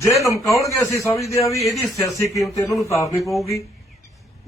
ਜੇ ਲਮਕਾਉਣਗੇ, ਅਸੀਂ ਸਮਝਦੇ ਆ ਵੀ ਇਹਦੀ ਸਿਆਸੀ ਕੀਮਤ ਇਹਨਾਂ ਨੂੰ ਉਤਾਰਨੀ ਪਊਗੀ।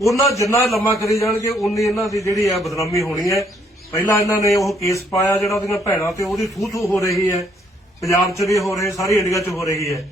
ਉਹਨਾਂ ਜਿੰਨਾ ਲੰਮਾ ਕਰੀ ਜਾਣਗੇ, ਉਨੀ ਇਹਨਾਂ ਦੀ ਜਿਹੜੀ ਹੈ ਬਦਨਾਮੀ ਹੋਣੀ ਹੈ। ਪਹਿਲਾਂ ਇਹਨਾਂ ਨੇ ਉਹ ਕੇਸ ਪਾਇਆ ਜਿਹੜਾ ਉਹਦੀਆਂ ਭੈਣਾਂ ਤੇ ਉਹਦੀ ਥੂ ਥੂ ਹੋ ਰਹੀ ਹੈ। ਪੰਜਾਬ 'ਚ ਵੀ ਹੋ ਰਹੀ, ਸਾਰੀ ਇੰਡੀਆ 'ਚ ਹੋ ਰਹੀ ਹੈ।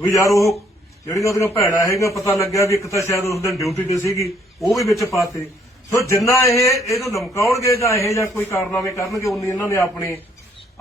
ਵੀ ਯਾਰ ਉਹ ਜਿਹੜੀਆਂ ਉਹਦੀਆਂ ਭੈਣਾਂ ਹੈਗੀਆਂ, ਪਤਾ ਲੱਗਿਆ ਵੀ ਇੱਕ ਤਾਂ ਸ਼ਾਇਦ ਉਸ ਦਿਨ ਡਿਊਟੀ ਤੇ ਸੀਗੀ, ਉਹ ਵੀ ਵਿੱਚ ਪਾਤੀ। ਸੋ ਜਿੰਨਾ ਇਹ, ਇਹਨੂੰ ਲਮਕਾਉਣਗੇ ਜਾਂ ਇਹ ਜਾਂ ਕੋਈ ਕਾਰਨਾਮੇ ਕਰਨਗੇ, ਉਨੀ ਇਹਨਾਂ ਨੇ ਆਪਣੀ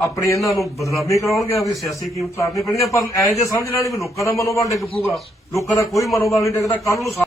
ਆਪਣੀ ਇਹਨਾਂ ਨੂੰ ਬਦਨਾਮੀ ਕਰਾਉਣਗੇ ਵੀ ਸਿਆਸੀ ਕੀਮਤ ਤਾਰਨੀ ਪੈਣੀ ਪਰ ਐ ਜੇ ਸਮਝ ਲੈਣੀ ਵੀ ਲੋਕਾਂ ਦਾ ਮਨੋਬਲ ਡਿੱਗ ਪੂਗਾ ਲੋਕਾਂ ਦਾ ਕੋਈ ਮਨੋਬਲ ਨਹੀਂ ਡਿੱਗਦਾ ਕੱਲ ਨੂੰ ਸਾ-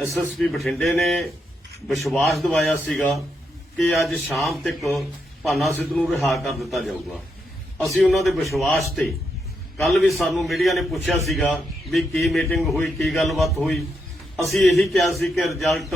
ਐਸਐਸਪੀ ਬਠਿੰਡੇ ਨੇ ਵਿਸ਼ਵਾਸ ਦਿਵਾਇਆ ਸੀਗਾ ਕਿ ਅੱਜ ਸ਼ਾਮ ਤੱਕ ਭਾਨਾ ਸਿੱਧੂ ਨੂੰ ਰਿਹਾ ਕਰ ਦਿੱਤਾ ਜਾਊਗਾ। ਅਸੀਂ ਉਹਨਾਂ ਦੇ ਵਿਸ਼ਵਾਸ ਤੇ ਕੱਲ ਵੀ ਸਾਨੂੰ ਮੀਡੀਆ ਨੇ ਪੁੱਛਿਆ ਸੀਗਾ ਵੀ ਕੀ ਮੀਟਿੰਗ ਹੋਈ, ਕੀ ਗੱਲਬਾਤ ਹੋਈ। ਅਸੀਂ ਇਹੀ ਕਿਹਾ ਸੀ ਕਿ ਰਿਜ਼ਲਟ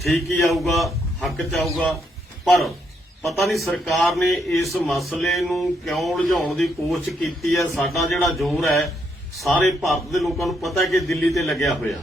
ਠੀਕ ਹੀ ਆਊਗਾ, ਹੱਕ ਚ ਆਊਗਾ, ਪਰ ਪਤਾ ਨਹੀਂ ਸਰਕਾਰ ਨੇ ਇਸ ਮਸਲੇ ਨੂੰ ਕਿਉਂ ਉਲਝਾਉਣ ਦੀ ਕੋਸ਼ਿਸ਼ ਕੀਤੀ ਹੈ? ਸਾਡਾ ਜਿਹੜਾ ਜ਼ੋਰ ਹੈ, ਸਾਰੇ ਭਾਰਤ ਦੇ ਲੋਕਾਂ ਨੂੰ ਪਤਾ ਹੈ ਕਿ ਦਿੱਲੀ ਤੇ ਲੱਗਿਆ ਹੋਇਆ।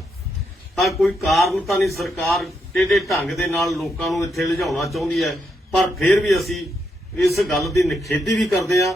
ਤਾਂ ਕੋਈ ਕਾਰਨ ਤਾਂ ਨਹੀਂ ਸਰਕਾਰ ਟੇਢੇ ਢੰਗ ਦੇ ਨਾਲ ਲੋਕਾਂ ਨੂੰ ਇੱਥੇ ਲਿਜਾਉਣਾ ਚਾਹੁੰਦੀ ਹੈ? ਪਰ ਫਿਰ ਵੀ ਅਸੀਂ ਇਸ ਗੱਲ ਦੀ ਨਿਖੇਧੀ ਵੀ ਕਰਦੇ ਹਾਂ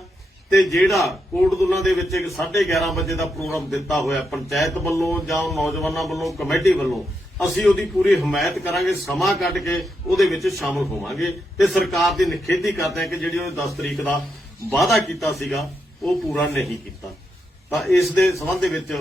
ਤੇ ਜਿਹੜਾ ਕੋਟਦੁਨਾ ਦੇ ਵਿੱਚ ਇੱਕ 11:30 ਵਜੇ ਦਾ ਪ੍ਰੋਗਰਾਮ ਦਿੱਤਾ ਹੋਇਆ, ਪੰਚਾਇਤ ਵੱਲੋਂ ਜਾਂ ਨੌਜਵਾਨਾਂ ਵੱਲੋਂ, ਕਮੇਟੀ ਵੱਲੋਂ ਅਸੀਂ ਉਹਦੀ ਪੂਰੀ ਹਮਾਇਤ ਕਰਾਂਗੇ, ਸਮਾਂ ਕੱਢ ਕੇ ਉਹਦੇ ਵਿੱਚ ਸ਼ਾਮਲ ਹੋਵਾਂਗੇ ਤੇ ਸਰਕਾਰ ਦੀ ਨਿਖੇਧੀ ਕਰਦੇ ਹਾਂ ਕਿ ਜਿਹੜੀ ਉਹ 10 ਤਰੀਕ ਦਾ ਵਾਅਦਾ ਕੀਤਾ ਸੀਗਾ, ਉਹ ਪੂਰਾ ਨਹੀਂ ਕੀਤਾ। ਤਾਂ ਇਸ ਦੇ ਸੰਬੰਧ ਦੇ ਵਿੱਚ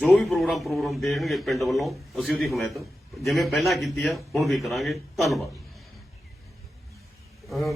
ਜੋ ਵੀ ਪ੍ਰੋਗਰਾਮ ਪ੍ਰੋਗਰਾਮ ਦੇਣਗੇ ਪਿੰਡ ਵੱਲੋਂ, ਅਸੀਂ ਉਹਦੀ ਹਮਾਇਤ ਜਿਵੇਂ ਪਹਿਲਾਂ ਕੀਤੀ ਆ, ਹੁਣ ਵੀ ਕਰਾਂਗੇ। ਧੰਨਵਾਦ।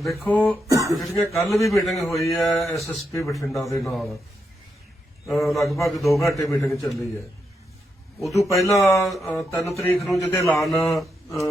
ਦੇਖੋ, ਜਿਹੜੀਆਂ ਕੱਲ ਵੀ ਮੀਟਿੰਗ ਹੋਈ ਹੈ ਐਸਐਸਪੀ ਬਠਿੰਡਾ ਦੇ ਨਾਲ ਲਗਭਗ 2 ਘੰਟੇ ਮੀਟਿੰਗ ਚੱਲੀ ਹੈ। ਉਦੋਂ ਪਹਿਲਾਂ 3 ਤਰੀਕ ਨੂੰ ਜਦੋਂ ਐਲਾਨ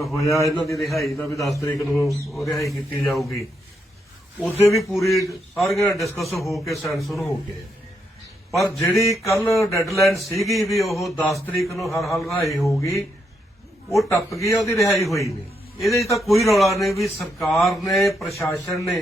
ਹੋਇਆ, ਇਹਨਾਂ ਦੀ ਰਿਹਾਈ ਦਾ ਵੀ 10 ਤਰੀਕ ਨੂੰ ਰਿਹਾਈ ਕੀਤੀ ਜਾਊਗੀ ਉਦੋਂ ਵੀ ਪੂਰੀ ਸਾਰੀਆਂ ਡਿਸਕਸ ਹੋ ਕੇ ਸੈਂਸਰ ਹੋ ਕੇ ਪਰ ਜਿਹੜੀ ਕੱਲ ਡੈਡਲਾਈਨ ਸੀਗੀ ਵੀ ਉਹ 10 ਤਰੀਕ ਨੂੰ ਹਰ ਹਾਲ ਰਿਹਾਈ ਹੋਊਗੀ, ਉਹ ਟੱਪ ਗਈ ਉਹਦੀ ਰਿਹਾਈ ਹੋਈ ਨਹੀਂ। ਇਹਦੇ 'ਚ ਤਾਂ ਕੋਈ ਰੌਲਾ ਨਹੀਂ ਵੀ ਸਰਕਾਰ ਨੇ, ਪ੍ਰਸ਼ਾਸਨ ਨੇ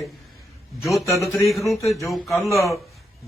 ਜੋ 3 ਤਰੀਕ ਨੂੰ ਤੇ ਜੋ ਕੱਲ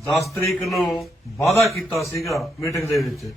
10 ਤਰੀਕ ਨੂੰ ਵਾਅਦਾ ਕੀਤਾ ਸੀਗਾ ਮੀਟਿੰਗ ਦੇ ਵਿੱਚ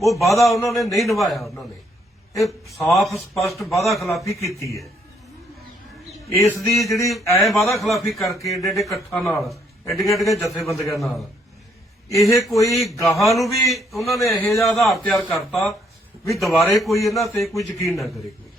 ਉਹ ਵਾਅਦਾ ਉਹਨਾਂ ਨੇ ਨਹੀਂ ਨਿਭਾਇਆ ਉਹਨਾਂ ਨੇ ਇਹ ਸਾਫ਼ ਸਪਸ਼ਟ ਵਾਅਦਾ ਖਿਲਾਫੀ ਕੀਤੀ ਹੈ ਇਸ ਦੀ ਜਿਹੜੀ ਐ ਵਾਅਦਾ ਖਿਲਾਫੀ ਕਰਕੇ ਏਡੇ ਏਡੇ ਇਕੱਠਾਂ ਨਾਲ ਐਡੀਆਂ ਐਡੀਆਂ ਜਥੇਬੰਦੀਆਂ ਨਾਲ ਇਹ ਕੋਈ ਗਾਹਾਂ ਨੂੰ ਵੀ ਉਹਨਾਂ ਨੇ ਇਹੋ ਜਿਹਾ ਆਧਾਰ ਤਿਆਰ ਕਰਤਾ ਵੀ ਦੁਬਾਰੇ ਕੋਈ ਇਹਨਾਂ ਤੇ ਕੋਈ ਯਕੀਨ ਨਾ ਕਰੇ ਕੋਈ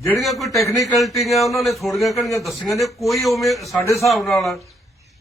ਜਿਹੜੀਆਂ ਕੋਈ ਟੈਕਨੀਕਲਟੀਆਂ ਉਹਨਾਂ ਨੇ ਥੋੜੀਆਂ ਘਣੀਆਂ ਦੱਸੀਆਂ ਨੇ ਕੋਈ ਉਵੇਂ ਸਾਡੇ ਹਿਸਾਬ ਨਾਲ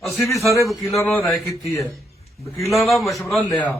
ਅਸੀਂ ਵੀ ਸਾਰੇ ਵਕੀਲਾਂ ਨਾਲ ਰਾਏ ਕੀਤੀ ਹੈ ਵਕੀਲਾਂ ਦਾ مشورہ ਲਿਆ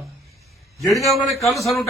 ਜਿਹੜੀਆਂ ਉਹਨਾਂ ਨੇ ਕੱਲ ਸਾਨੂੰ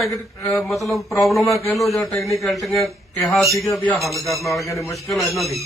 ਮਤਲਬ ਪ੍ਰੋਬਲਮਾਂ ਕਹਿ ਲੋ ਜਾਂ ਟੈਕਨੀਕਲਟੀਆਂ ਕਿਹਾ ਸੀਗਾ ਵੀ ਆ ਹੱਲ ਕਰਨ ਵਾਲੀਆਂ ਨੇ, ਮੁਸ਼ਕਲ ਹੈ ਇਹਨਾਂ ਦੀ,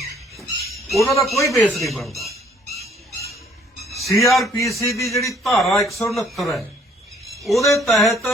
ਉਹਨਾਂ ਦਾ ਕੋਈ ਬੇਸ ਨਹੀਂ ਬਣਦਾ। ਸੀਆਰਪੀਸੀ ਦੀ ਜਿਹੜੀ ਧਾਰਾ 169 ਹੈ, ਉਹਦੇ ਤਹਿਤ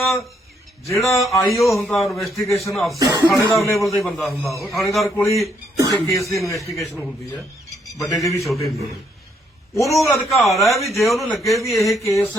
ਜਿਹੜਾ ਆਈਓ ਹੁੰਦਾ ਇਨਵੈਸਟੀਗੇਸ਼ਨ ਅਫਸਰ ਥਾਣੇਦਾਰ ਲੈਵਲ ਦੇ ਬੰਦਾ ਹੁੰਦਾ, ਉਹ ਥਾਣੇਦਾਰ ਕੋਲ ਹੀ ਕੇਸ ਦੀ ਇਨਵੈਸਟੀਗੇਸ਼ਨ ਹੁੰਦੀ ਹੈ, ਵੱਡੇ ਦੀ ਵੀ ਛੋਟੇ ਦੀ ਉਹਨੂੰ ਅਧਿਕਾਰ ਹੈ ਵੀ ਜੇ ਉਹਨੂੰ ਲੱਗੇ ਵੀ ਇਹ ਕੇਸ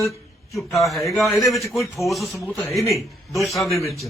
ਝੂਠਾ ਹੈਗਾ, ਇਹਦੇ ਵਿੱਚ ਕੋਈ ਠੋਸ ਸਬੂਤ ਹੈ ਹੀ ਨਹੀਂ, ਦੋਸ਼ਾਂ ਦੇ ਵਿੱਚ।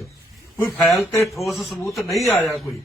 ਕੋਈ ਫਾਈਲ ਤੇ ਠੋਸ ਸਬੂਤ ਨਹੀਂ ਆਇਆ ਕੋਈ।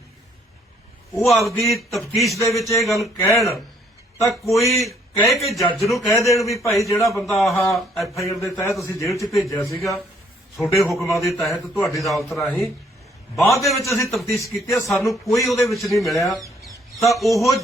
ਉਹ ਆਪਦੀ ਤਫਤੀਸ਼ ਦੇ ਵਿੱਚ ਇਹ ਗੱਲ ਕਹਿਣ, ਤਾਂ ਕੋਈ ਕਹਿ ਕੇ ਜੱਜ ਨੂੰ ਕਹਿ ਦੇਣ ਵੀ ਭਾਈ ਜਿਹੜਾ ਬੰਦਾ ਆਹ ਐਫ ਆਈ ਆਰ ਦੇ ਤਹਿਤ ਅਸੀਂ ਜੇਲ੍ਹ 'ਚ ਭੇਜਿਆ ਸੀਗਾ, ਤੁਹਾਡੇ ਹੁਕਮਾਂ ਦੇ ਤਹਿਤ ਤੁਹਾਡੀ ਅਦਾਲਤ ਰਾਹੀਂ, ਬਾਅਦ ਦੇ ਵਿੱਚ ਅਸੀਂ ਤਫਤੀਸ਼ ਕੀਤੀ ਸਾਨੂੰ ਕੋਈ ਉਹਦੇ ਵਿੱਚ ਨਹੀਂ ਮਿਲਿਆ, ਤਾਂ ਉਹ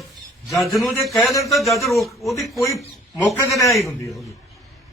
ਜੱਜ ਨੂੰ ਜੇ ਕਹਿ ਦੇਣ ਤਾਂ ਜੱਜ ਰੋਕ, ਉਹਦੀ ਕੋਈ ਮੌਕੇ ਤੇ ਰਿਹਾਈ ਹੁੰਦੀ ਹੈ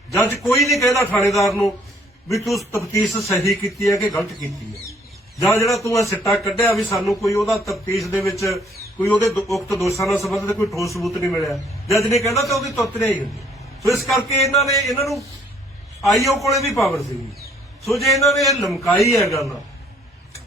ਜੱਜ ਕੋਈ ਨਹੀਂ ਕਹਿੰਦਾ ਥਾਣੇਦਾਰ ਨੂੰ ਵੀ ਤੂੰ ਤਫਤੀਸ਼ ਸਹੀ ਕੀਤੀ ਹੈ ਕਿ ਗਲਤ ਕੀਤੀ ਹੈ। ਜਾਂ ਜਿਹੜਾ ਤੂੰ ਇਹ ਸਿੱਟਾ ਕੱਢਿਆ ਵੀ ਸਾਨੂੰ ਕੋਈ ਉਹਦਾ ਤਫਤੀਸ਼ ਦੇ ਵਿੱਚ ਕੋਈ ਉਹਦੇ ਉਕਤ ਦੋਸ਼ਾਂ ਨਾਲ ਸੰਬੰਧਿਤ ਕੋਈ ਠੋਸ ਸਬੂਤ ਨਹੀਂ ਮਿਲਿਆ। ਜੱਜ ਨੇ ਕਹਿੰਦਾ ਤਾਂ ਉਹਦੀ ਤੁਰਤ ਨਹੀਂ ਹੁੰਦੀ। ਸੋ ਇਸ ਕਰਕੇ ਇਹਨਾਂ ਨੇ ਇਹਨਾਂ ਨੂੰ ਆਈਓ ਕੋਲੇ ਵੀ ਪਾਵਰ ਸੀ। ਸੋ ਜੇ ਇਹਨਾਂ ਨੇ ਲਮਕਾਈ ਹੈ ਗੱਲ,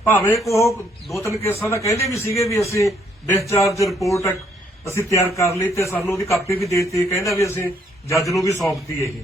ਭਾਵੇਂ ਕੋ ਦੋ ਤਿੰਨ ਕੇਸਾਂ ਦਾ ਕਹਿੰਦੇ ਵੀ ਸੀਗੇ ਵੀ ਅਸੀਂ ਡਿਸਚਾਰਜ ਰਿਪੋਰਟ ਅਸੀਂ ਤਿਆਰ ਕਰ ਲਈ ਤੇ ਸਾਨੂੰ ਉਹਦੀ ਕਾਪੀ ਵੀ ਦੇ ਦਿੱਤੀ। ਕਹਿੰਦਾ ਵੀ ਅਸੀਂ ਜੱਜ ਨੂੰ ਵੀ ਸੌਂਪਤੀ ਇਹ।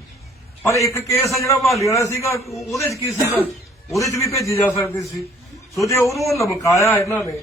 ਪਰ ਇੱਕ ਕੇਸ ਹੈ ਜਿਹੜਾ ਮਹਾਲੀ ਵਾਲਾ ਸੀਗਾ ਉਹਦੇ 'ਚ ਕੀ ਸੀਗਾ? ਉਹਦੇ 'ਚ ਵੀ ਭੇਜੀ ਜਾ ਸਕਦੀ ਸੀ। ਸੋ ਜੇ ਉਹਨੂੰ ਲਮਕਾਇਆ ਇਹਨਾਂ ਨੇ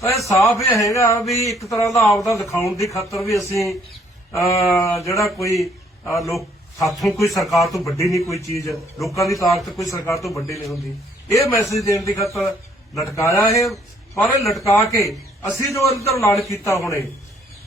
ਤਾਂ ਇਹ ਸਾਫ਼ ਇਹ ਹੈਗਾ ਵੀ ਇੱਕ ਤਰ੍ਹਾਂ ਦਾ ਆਪਦਾ ਦਿਖਾਉਣ ਦੀ ਖਾਤਰ ਵੀ ਅਸੀਂ ਅਹ, ਜਿਹੜਾ ਕੋਈ ਅਹ, ਲੋਕ ਸਾਥੋਂ ਕੋਈ ਸਰਕਾਰ ਤੋਂ ਵੱਡੀ ਨਹੀਂ ਕੋਈ ਚੀਜ਼ ਲੋਕਾਂ ਦੀ ਤਾਕਤ ਕੋਈ ਸਰਕਾਰ ਤੋਂ ਵੱਡੀ ਨਹੀਂ ਹੁੰਦੀ। ਇਹ ਮੈਸੇਜ ਦੇਣ ਦੀ ਖਾਤਰ ਲਟਕਾਇਆ ਇਹ ਪਰ ਇਹ ਲਟਕਾ ਕੇ ਅਸੀਂ ਜੋ ਅੰਦਰ ਐਲਾਨ ਕੀਤਾ ਹੁਣੇ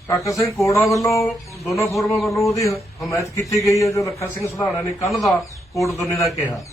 ਕਾਕਾ ਸਿੰਘ ਕੋੜਾ ਵੱਲੋਂ, ਦੋਨਾਂ ਫੋਰਮਾਂ ਵੱਲੋਂ ਉਹਦੀ ਹਮਾਇਤ ਕੀਤੀ ਗਈ ਹੈ, ਜੋ ਲੱਖਾ ਸਿੰਘ ਸੁਧਾਣਾ ਨੇ ਕੱਲ ਦਾ ਕੋਟ ਦੋਨੇ ਦਾ ਕਿਹਾ।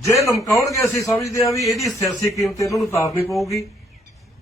ਜੇ ਲਮਕਾਉਣਗੇ, ਅਸੀਂ ਸਮਝਦੇ ਆ ਵੀ ਇਹਦੀ ਸਿਆਸੀ ਕੀਮਤ ਇਹਨਾਂ ਨੂੰ ਉਤਾਰਨੀ ਪਊਗੀ।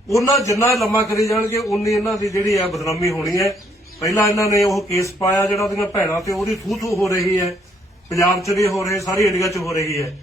ਉਹਨਾਂ ਜਿੰਨਾ ਲੰਮਾ ਕਰੀ ਜਾਣਗੇ ਉਨੀ ਇਹਨਾਂ ਦੀ ਜਿਹੜੀ ਹੈ ਬਦਨਾਮੀ ਹੋਣੀ ਹੈ। ਪਹਿਲਾਂ ਇਹਨਾਂ ਨੇ ਉਹ ਕੇਸ ਪਾਇਆ, ਜਿਹੜਾ ਉਹਦੀਆਂ ਭੈਣਾਂ ਤੇ ਉਹਦੀ ਥੂ ਥੂ ਹੋ ਰਹੀ ਹੈ। ਪੰਜਾਬ 'ਚ ਵੀ ਹੋ ਰਹੇ, ਸਾਰੀ ਇੰਡੀਆ 'ਚ ਹੋ ਰਹੀ ਹੈ।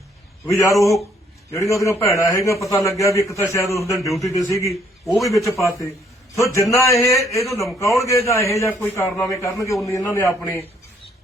ਵੀ ਯਾਰ ਉਹ ਜਿਹੜੀਆਂ ਉਹਦੀਆਂ ਭੈਣਾਂ ਹੈਗੀਆਂ, ਪਤਾ ਲੱਗਿਆ ਵੀ ਇੱਕ ਤਾਂ ਸ਼ਾਇਦ ਉਸ ਦਿਨ ਡਿਊਟੀ ਤੇ ਸੀਗੀ, ਉਹ ਵੀ ਵਿੱਚ ਪਾਤੇ। ਸੋ ਜਿੰਨਾ ਇਹ, ਇਹਨੂੰ ਲਮਕਾਉਣਗੇ ਜਾਂ ਇਹ ਜਾਂ ਕੋਈ ਕਾਰਨਾਮੇ ਕਰਨਗੇ, ਉਨੀ ਇਹਨਾਂ ਨੇ ਆਪਣੀ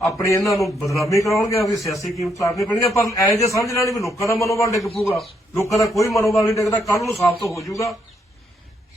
ਆਪਣੀ ਇਹਨਾਂ ਨੂੰ ਬਦਨਾਮੀ ਕਰਾਉਣਗੇ ਵੀ ਸਿਆਸੀ ਕੀਮਤ ਤਾਰਨੀ ਪੈਣੀ ਪਰ ਐ ਜੇ ਸਮਝ ਲੈਣੀ ਵੀ ਲੋਕਾਂ ਦਾ ਮਨੋਬਲ ਡਿੱਗ ਪੂਗਾ ਲੋਕਾਂ ਦਾ ਕੋਈ ਮਨੋਬਲ ਨਹੀਂ ਡਿੱਗਦਾ ਕੱਲ ਨੂੰ ਸਾਬਤ ਹੋ ਜਾਊਗਾ।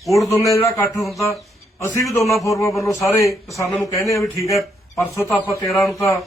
ਕੋਟ ਦੁੰਨੇ ਜਿਹੜਾ ਇਕੱਠ ਹੁੰਦਾ, ਅਸੀਂ ਵੀ ਦੋਨਾਂ ਫੋਰਮਾਂ ਵੱਲੋਂ ਸਾਰੇ ਕਿਸਾਨਾਂ ਨੂੰ ਕਹਿੰਦੇ ਆ ਵੀ ਠੀਕ ਹੈ, ਪਰਸੋਂ ਤਾਂ ਆਪਾਂ 13 ਨੂੰ ਤਾਂ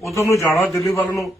ਉਧਰ ਨੂੰ ਜਾਣਾ, ਦਿੱਲੀ ਵੱਲ ਨੂੰ।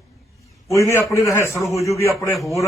ਕੋਈ ਵੀ ਆਪਣੀ ਰਹਿਸਲ ਹੋ ਜੂਗੀ ਆਪਣੇ ਹੋਰ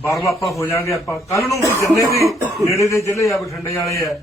ਵਾਰਮ ਆਪਾਂ ਹੋ ਜਾਾਂਗੇ ਆਪਾਂ। ਕੱਲ ਨੂੰ ਵੀ ਜਿੰਨੇ ਵੀ ਨੇੜੇ ਦੇ ਜ਼ਿਲ੍ਹੇ ਆ, ਬਠਿੰਡੇ ਵਾਲੇ ਆ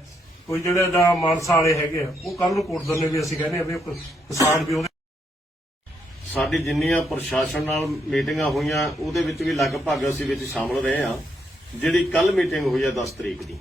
ਕੋਈ ਜਿਹੜੇ ਦਾ ਮਾਨਸਾ ਵਾਲੇ ਹੈਗੇ ਆ, ਉਹ ਕੱਲ ਨੂੰ ਕੋਟ ਦੁੰਨੇ ਵੀ ਅਸੀਂ ਕਹਿੰਦੇ ਆ ਵੀ ਕਿਸਾਨ ਵੀ ਉਹਦੇ ਸਾਡੀ ਜਿੰਨੀਆਂ ਪ੍ਰਸ਼ਾਸਨ ਨਾਲ ਮੀਟਿੰਗਾਂ ਹੋਈਆਂ, ਉਹਦੇ ਵਿੱਚ ਵੀ ਲਗਭਗ ਅਸੀਂ ਵਿੱਚ ਸ਼ਾਮਲ ਰਹੇ ਹਾਂ। ਜਿਹੜੀ ਕੱਲ ਮੀਟਿੰਗ ਹੋਈ ਹੈ 10 ਤਰੀਕ ਦੀ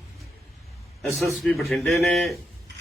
ਐਸਐਸਪੀ ਬਠਿੰਡੇ ਨੇ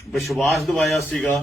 ਵਿਸ਼ਵਾਸ ਦਿਵਾਇਆ ਸੀਗਾ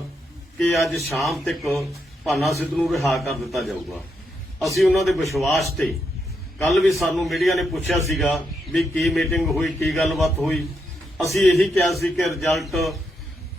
ਕਿ ਅੱਜ ਸ਼ਾਮ ਤੱਕ ਭਾਨਾ ਸਿੱਧੂ ਨੂੰ ਰਿਹਾ ਕਰ ਦਿੱਤਾ ਜਾਊਗਾ। ਅਸੀਂ ਉਹਨਾਂ ਦੇ ਵਿਸ਼ਵਾਸ ਤੇ ਕੱਲ ਵੀ ਸਾਨੂੰ ਮੀਡੀਆ ਨੇ ਪੁੱਛਿਆ ਸੀਗਾ ਵੀ ਕੀ ਮੀਟਿੰਗ ਹੋਈ, ਕੀ ਗੱਲਬਾਤ ਹੋਈ। ਅਸੀਂ ਇਹੀ ਕਿਹਾ ਸੀ ਕਿ ਰਿਜ਼ਲਟ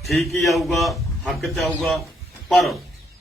ਠੀਕ ਹੀ ਆਊਗਾ, ਹੱਕ ਚ ਆਊਗਾ, ਪਰ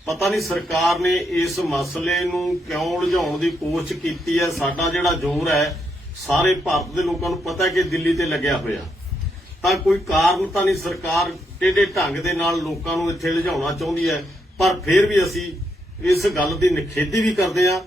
ਪਤਾ ਨਹੀਂ ਸਰਕਾਰ ਨੇ ਇਸ ਮਸਲੇ ਨੂੰ ਕਿਉਂ ਉਲਝਾਉਣ ਦੀ ਕੋਸ਼ਿਸ਼ ਕੀਤੀ ਹੈ? ਸਾਡਾ ਜਿਹੜਾ ਜ਼ੋਰ ਹੈ, ਸਾਰੇ ਭਾਰਤ ਦੇ ਲੋਕਾਂ ਨੂੰ ਪਤਾ ਕਿ ਦਿੱਲੀ ਤੇ ਲੱਗਿਆ ਹੋਇਆ। ਤਾਂ ਕੋਈ ਕਾਰਨ ਤਾਂ ਨਹੀਂ ਸਰਕਾਰ ਟੇਢੇ ਢੰਗ ਦੇ ਨਾਲ ਲੋਕਾਂ ਨੂੰ ਇੱਥੇ ਲਿਜਾਉਣਾ ਚਾਹੁੰਦੀ ਹੈ, ਪਰ ਫਿਰ ਵੀ ਅਸੀਂ ਇਸ ਗੱਲ ਦੀ ਨਿਖੇਧੀ ਵੀ ਕਰਦੇ ਹਾਂ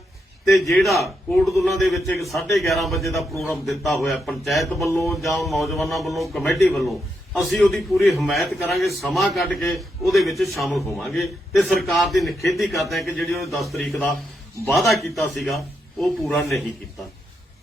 ਤੇ ਜਿਹੜਾ ਕੋਟਦੁਨਾ ਦੇ ਵਿੱਚ ਇੱਕ 11:30 ਵਜੇ ਦਾ ਪ੍ਰੋਗਰਾਮ ਦਿੱਤਾ ਹੋਇਆ ਪੰਚਾਇਤ ਵੱਲੋਂ ਜਾਂ ਨੌਜਵਾਨਾਂ ਵੱਲੋਂ, ਕਮੇਟੀ ਵੱਲੋਂ, ਅਸੀਂ ਉਹਦੀ ਪੂਰੀ ਹਮਾਇਤ ਕਰਾਂਗੇ, ਸਮਾਂ ਕੱਢ ਕੇ ਉਹਦੇ ਵਿੱਚ ਸ਼ਾਮਲ ਹੋਵਾਂਗੇ ਤੇ ਸਰਕਾਰ ਦੀ ਨਿਖੇਧੀ ਕਰਦੇ ਹਾਂ ਕਿ ਜਿਹੜੀ ਉਹ 10 ਤਰੀਕ ਦਾ ਵਾਅਦਾ ਕੀਤਾ ਸੀਗਾ, ਉਹ ਪੂਰਾ ਨਹੀਂ ਕੀਤਾ।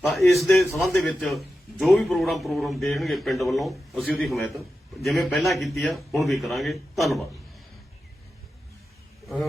ਤਾਂ ਇਸ ਦੇ ਸੰਬੰਧ ਦੇ ਵਿੱਚ ਜੋ ਵੀ ਪ੍ਰੋਗਰਾਮ ਪ੍ਰੋਗਰਾਮ ਦੇਣਗੇ ਪਿੰਡ ਵੱਲੋਂ, ਅਸੀਂ ਉਹਦੀ ਹਮਾਇਤ ਜਿਵੇਂ ਪਹਿਲਾਂ ਕੀਤੀ ਆ, ਹੁਣ ਵੀ ਕਰਾਂਗੇ। ਧੰਨਵਾਦ।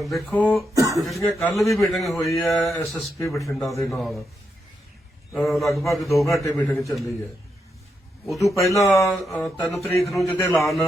ਦੇਖੋ, ਜਿਹੜੀਆਂ ਕੱਲ ਵੀ ਮੀਟਿੰਗ ਹੋਈ ਹੈ ਐਸਐਸਪੀ ਬਠਿੰਡਾ ਦੇ ਨਾਲ ਲਗਭਗ 2 ਘੰਟੇ ਮੀਟਿੰਗ ਚੱਲੀ ਹੈ। ਉਦੋਂ ਪਹਿਲਾਂ 3 ਤਰੀਕ ਨੂੰ ਜਦੋਂ ਐਲਾਨ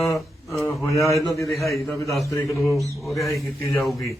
ਹੋਇਆ, ਇਹਨਾਂ ਦੀ ਰਿਹਾਈ ਦਾ ਵੀ 10 ਤਰੀਕ ਨੂੰ ਰਿਹਾਈ ਕੀਤੀ ਜਾਊਗੀ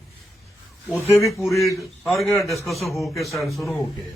ਉੱਥੇ ਵੀ ਪੂਰੀ ਸਾਰੀਆਂ ਡਿਸਕਸ ਹੋ ਕੇ ਸੈਂਸਰ ਹੋ ਕੇ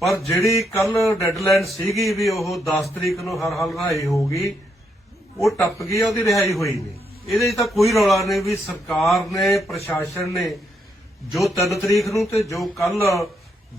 ਪਰ ਜਿਹੜੀ ਕੱਲ ਡੈਡਲਾਈਨ ਸੀਗੀ ਵੀ ਉਹ 10 ਤਰੀਕ ਨੂੰ ਹਰ ਹਾਲ ਰਿਹਾਈ ਹੋਊਗੀ, ਉਹ ਟੱਪ ਗਈ ਉਹਦੀ ਰਿਹਾਈ ਹੋਈ ਨਹੀਂ। ਇਹਦੇ 'ਚ ਤਾਂ ਕੋਈ ਰੌਲਾ ਨਹੀਂ ਵੀ ਸਰਕਾਰ ਨੇ, ਪ੍ਰਸ਼ਾਸਨ ਨੇ ਜੋ 3 ਤਰੀਕ ਨੂੰ ਤੇ ਜੋ ਕੱਲ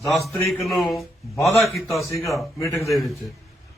10 ਤਰੀਕ ਨੂੰ ਵਾਅਦਾ ਕੀਤਾ ਸੀਗਾ ਮੀਟਿੰਗ ਦੇ ਵਿੱਚ,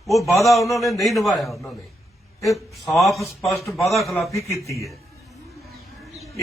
ਉਹ ਵਾਅਦਾ ਉਹਨਾਂ ਨੇ ਨਹੀਂ ਨਿਭਾਇਆ ਉਹਨਾਂ ਨੇ। ਇਹ ਸਾਫ਼, ਸਪਸ਼ਟ ਵਾਅਦਾ ਖਿਲਾਫੀ ਕੀਤੀ ਹੈ।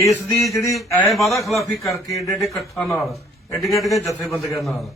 ਇਸ ਦੀ ਜਿਹੜੀ ਐ ਵਾਅਦਾ ਖਿਲਾਫੀ ਕਰਕੇ ਏਡੇ ਏਡੇ ਇਕੱਠਾਂ ਨਾਲ ਐਡੀਆਂ ਐਡੀਆਂ ਜਥੇਬੰਦੀਆਂ ਨਾਲ,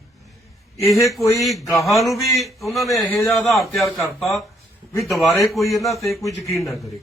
ਇਹ ਕੋਈ ਗਾਹਾਂ ਨੂੰ ਵੀ ਉਹਨਾਂ ਨੇ ਇਹੋ ਜਿਹਾ ਆਧਾਰ ਤਿਆਰ ਕਰਤਾ ਵੀ ਦੁਬਾਰੇ ਕੋਈ ਇਹਨਾਂ ਤੇ ਕੋਈ ਯਕੀਨ ਨਾ ਕਰੇ।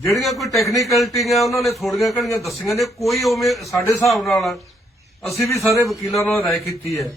ਜਿਹੜੀਆਂ ਕੋਈ ਟੈਕਨੀਕਲਟੀਆਂ ਉਹਨਾਂ ਨੇ ਥੋੜੀਆਂ ਘਣੀਆਂ ਦੱਸੀਆਂ ਨੇ ਕੋਈ ਉਵੇਂ ਸਾਡੇ ਹਿਸਾਬ ਨਾਲ ਅਸੀਂ ਵੀ ਸਾਰੇ ਵਕੀਲਾਂ ਨਾਲ ਰਾਏ ਕੀਤੀ ਹੈ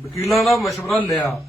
ਵਕੀਲਾਂ ਦਾ مشورہ ਲਿਆ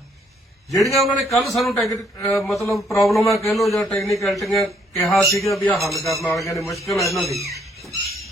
ਜਿਹੜੀਆਂ ਉਹਨਾਂ ਨੇ ਕੱਲ ਸਾਨੂੰ ਟੈਕ- ਅਹ ਮਤਲਬ ਪ੍ਰੋਬਲਮਾਂ ਕਹਿ ਲੋ ਜਾਂ ਟੈਕਨੀਕਲਟੀਆਂ ਕਿਹਾ ਸੀਗਾ ਵੀ ਆ ਹੱਲ ਕਰਨ ਵਾਲੀਆਂ ਨੇ ਮੁਸ਼ਕਲ ਹੈ ਇਹਨਾਂ ਦੀ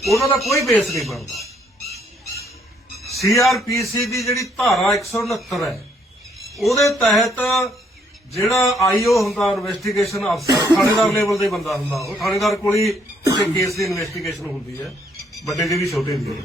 ਉਹਨਾਂ ਦਾ ਕੋਈ ਬੇਸ ਨਹੀਂ ਬਣਦਾ ਸੀਆਰਪੀਸੀ ਦੀ ਜਿਹੜੀ ਧਾਰਾ 169 ਹੈ ਉਹਦੇ ਤਹਿਤ ਜਿਹੜਾ ਆਈਓ ਹੁੰਦਾ ਇਨਵੈਸਟੀਗੇਸ਼ਨ ਅਫਸਰ ਥਾਣੇਦਾਰ ਲੈਵਲ ਦੇ ਬੰਦਾ ਹੁੰਦਾ ਉਹ। ਥਾਣੇਦਾਰ ਕੋਲ ਹੀ ਕੇਸ ਦੀ ਇਨਵੈਸਟੀਗੇਸ਼ਨ ਹੁੰਦੀ ਹੈ। ਵੱਡੇ ਦੀ ਵੀ, ਛੋਟੇ ਦੀ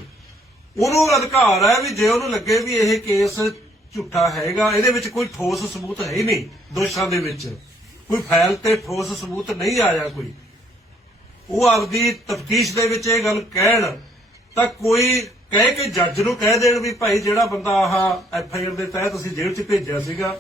ਉਹਨੂੰ ਅਧਿਕਾਰ ਹੈ ਵੀ ਜੇ ਉਹਨੂੰ ਲੱਗੇ ਵੀ ਇਹ ਕੇਸ ਝੂਠਾ ਹੈਗਾ, ਇਹਦੇ ਵਿੱਚ ਕੋਈ ਠੋਸ ਸਬੂਤ ਹੈ ਹੀ ਨਹੀਂ ਦੋਸ਼ਾਂ ਦੇ ਵਿੱਚ। ਕੋਈ ਫਾਈਲ ਤੇ ਠੋਸ ਸਬੂਤ ਨਹੀਂ ਆਇਆ ਕੋਈ। ਉਹ ਆਪਦੀ ਤਫਤੀਸ਼ ਦੇ ਵਿੱਚ ਇਹ ਗੱਲ ਕਹਿਣ, ਤਾਂ ਕੋਈ ਕਹਿ ਕੇ ਜੱਜ ਨੂੰ ਕਹਿ ਦੇਣ ਵੀ ਭਾਈ ਜਿਹੜਾ ਬੰਦਾ ਆਹ ਐਫ ਆਈ ਆਰ ਦੇ ਤਹਿਤ ਅਸੀਂ ਜੇਲ੍ਹ 'ਚ ਭੇਜਿਆ ਸੀਗਾ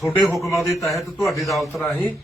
ਤੁਹਾਡੇ ਹੁਕਮਾਂ ਦੇ ਤਹਿਤ ਤੁਹਾਡੀ ਅਦਾਲਤ ਰਾਹੀਂ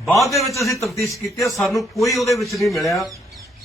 ਬਾਅਦ ਦੇ ਵਿੱਚ ਅਸੀਂ ਤਫਤੀਸ਼ ਕੀਤੀ ਸਾਨੂੰ ਕੋਈ ਉਹਦੇ ਵਿੱਚ ਨਹੀਂ ਮਿਲਿਆ।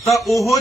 ਤਾਂ ਉਹ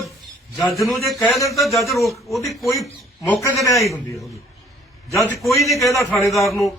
ਜੱਜ ਨੂੰ ਜੇ ਕਹਿ ਦੇਣ ਤਾਂ ਜੱਜ ਰੋਕ, ਉਹਦੀ ਕੋਈ ਮੌਕੇ ਤੇ ਰਿਹਾਈ ਹੁੰਦੀ ਹੈ ਉਹਦੀ। ਜੱਜ ਕੋਈ ਨਹੀਂ ਕਹਿੰਦਾ ਥਾਣੇਦਾਰ ਨੂੰ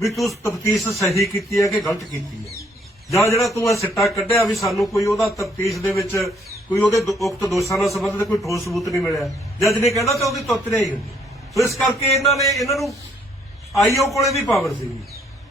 ਵੀ ਤੂੰ ਤਫਤੀਸ਼ ਸਹੀ ਕੀਤੀ ਹੈ ਕਿ ਗਲਤ ਕੀਤੀ ਹੈ। ਜਾਂ ਜਿਹੜਾ ਤੂੰ ਇਹ ਸਿੱਟਾ ਕੱਢਿਆ ਵੀ ਸਾਨੂੰ ਕੋਈ ਉਹਦਾ ਤਫਤੀਸ਼ ਦੇ ਵਿੱਚ ਕੋਈ ਉਹਦੇ ਉਕਤ ਦੋਸ਼ਾਂ ਨਾਲ ਸੰਬੰਧਿਤ ਕੋਈ ਠੋਸ ਸਬੂਤ ਨਹੀਂ ਮਿਲਿਆ। ਜੱਜ ਨੇ ਕਹਿੰਦਾ ਤਾਂ ਉਹਦੀ ਤੁਰਤ ਨਹੀਂ ਹੁੰਦੀ ਸੋ ਇਸ ਕਰਕੇ ਇਹਨਾਂ ਨੇ, ਇਹਨਾਂ ਨੂੰ ਆਈਓ ਕੋਲੇ ਵੀ ਪਾਵਰ ਸੀਗੀ।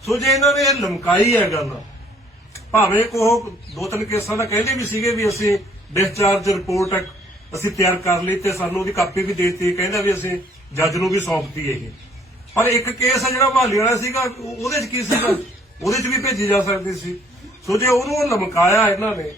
ਸੋ ਜੇ ਇਹਨਾਂ ਨੇ ਇਹ ਲਮਕਾਈ ਹੈ ਗੱਲ ਭਾਵੇਂ ਕੋ ਦੋ ਤਿੰਨ ਕੇਸਾਂ ਦਾ ਕਹਿੰਦੇ ਵੀ ਸੀਗੇ ਵੀ ਅਸੀਂ ਡਿਸਚਾਰਜ ਰਿਪੋਰਟ ਅਸੀਂ ਤਿਆਰ ਕਰ ਲਈ ਤੇ ਸਾਨੂੰ ਉਹਦੀ ਕਾਪੀ ਵੀ ਦੇ ਦਿੱਤੀ ਕਹਿੰਦਾ ਵੀ ਅਸੀਂ ਜੱਜ ਨੂੰ ਵੀ ਸੌਂਪਤੀ ਇਹ। ਪਰ ਇੱਕ ਕੇਸ ਹੈ ਜਿਹੜਾ ਬਹਾਲੀ ਵਾਲਾ ਸੀਗਾ ਉਹਦੇ 'ਚ ਕੀ ਸੀਗਾ? ਉਹਦੇ 'ਚ ਵੀ ਭੇਜੀ ਜਾ ਸਕਦੀ ਸੀ। ਸੋ ਜੇ ਉਹਨੂੰ ਲਮਕਾਇਆ ਇਹਨਾਂ ਨੇ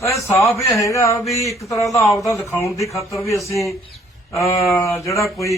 ਤਾਂ ਇਹ ਸਾਫ਼ ਇਹ ਹੈਗਾ ਵੀ ਇੱਕ ਤਰ੍ਹਾਂ ਦਾ ਆਪਦਾ ਦਿਖਾਉਣ ਦੀ ਖਾਤਰ ਵੀ ਅਸੀਂ ਅਹ, ਜਿਹੜਾ ਕੋਈ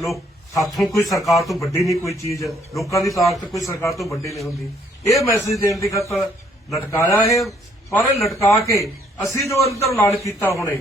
ਲੋਕ ਹੱਥੋਂ ਕੋਈ ਸਰਕਾਰ ਤੋਂ ਵੱਡੀ ਨਹੀਂ ਕੋਈ ਚੀਜ਼, ਲੋਕਾਂ ਦੀ ਤਾਕਤ ਕੋਈ ਸਰਕਾਰ ਤੋਂ ਵੱਡੀ ਨਹੀਂ ਹੁੰਦੀ। ਇਹ ਮੈਸੇਜ ਦੇਣ ਦੀ ਖਾਤਰ ਲਟਕਾਇਆ ਇਹ, ਪਰ ਇਹ ਲਟਕਾ ਕੇ ਅਸੀਂ ਜੋ ਅੰਦਰ ਲਾਲ ਕੀਤਾ ਹੁਣੇ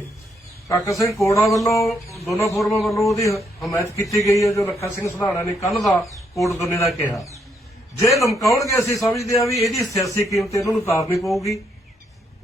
ਕਾਕਾ ਸਿੰਘ ਕੋੜਾ ਵੱਲੋਂ, ਦੋਨਾਂ ਫੋਰਮਾਂ ਵੱਲੋਂ ਉਹਦੀ ਹਮਾਇਤ ਕੀਤੀ ਗਈ ਹੈ, ਜੋ ਲੱਖਾ ਸਿੰਘ ਸਧਾਣਾ ਨੇ ਕੱਲ ਦਾ ਕੋਟ ਦੋਨੇ ਦਾ ਕਿਹਾ। ਜੇ ਲਮਕਾਉਣਗੇ, ਅਸੀਂ ਸਮਝਦੇ ਆ ਵੀ ਇਹਦੀ ਸਿਆਸੀ ਕੀਮਤ ਇਹਨਾਂ ਨੂੰ ਤਾਰਨੀ ਪਊਗੀ।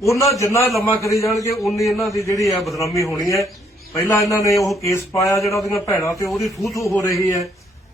ਉਹਨਾਂ ਜਿੰਨਾ ਲੰਮਾ ਕਰੀ ਜਾਣਗੇ, ਉਨੀ ਇਹਨਾਂ ਦੀ ਜਿਹੜੀ ਹੈ ਬਦਨਾਮੀ ਹੋਣੀ ਹੈ। ਪਹਿਲਾਂ ਇਹਨਾਂ ਨੇ ਉਹ ਕੇਸ ਪਾਇਆ ਜਿਹੜਾ ਉਹਦੀਆਂ ਭੈਣਾਂ ਤੇ ਉਹਦੀ ਥੂ ਥੂ ਹੋ ਰਹੀ ਹੈ,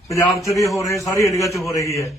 ਪੰਜਾਬ 'ਚ ਵੀ ਹੋ ਰਹੀ, ਸਾਰੀ ਇੰਡੀਆ 'ਚ ਹੋ ਰਹੀ ਹੈ।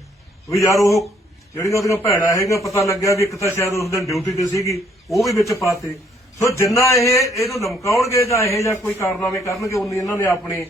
ਵੀ ਯਾਰ ਉਹ ਜਿਹੜੀਆਂ ਉਹਦੀਆਂ ਭੈਣਾਂ ਹੈਗੀਆਂ, ਪਤਾ ਲੱਗਿਆ ਵੀ ਇੱਕ ਤਾਂ ਸ਼ਾਇਦ ਉਸ ਦਿਨ ਡਿਊਟੀ ਤੇ ਸੀਗੀ, ਉਹ ਵੀ ਵਿੱਚ ਪਾਤੇ ਸੋ ਜਿੰਨਾ ਇਹ, ਇਹਨੂੰ ਲਮਕਾਉਣਗੇ ਜਾਂ ਇਹ ਜਾਂ ਕੋਈ ਕਾਰਨਾਮੇ ਕਰਨਗੇ, ਉਨੀ ਇਹਨਾਂ ਨੇ ਆਪਣੀ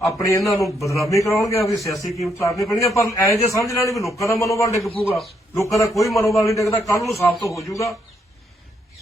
ਆਪਣੀ ਇਹਨਾਂ ਨੂੰ ਬਦਨਾਮੀ ਕਰਾਉਣਗੇ ਵੀ ਸਿਆਸੀ ਕੀਮਤ ਤਾਰਨੀ ਪੈਣੀ ਹੈ ਪਰ ਐ ਜੇ ਸਮਝ ਲੈਣੀ ਵੀ ਲੋਕਾਂ ਦਾ ਮਨੋਬਲ ਡਿੱਗ ਪੂਗਾ ਲੋਕਾਂ ਦਾ ਕੋਈ ਮਨੋਬਲ ਨਹੀਂ ਡਿੱਗਦਾ ਕੱਲ ਨੂੰ ਸਾਬਤ ਹੋ ਜਾਊਗਾ।